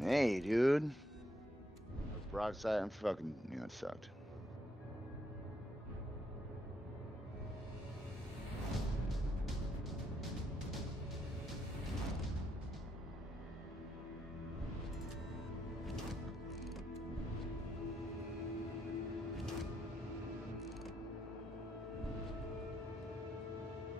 Hey, dude. Broadside and fucking, you know, it sucked.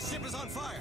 The ship is on fire!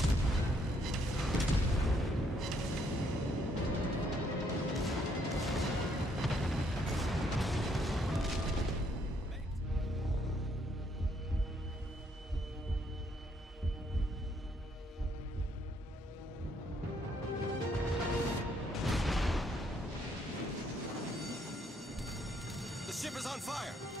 Is on fire.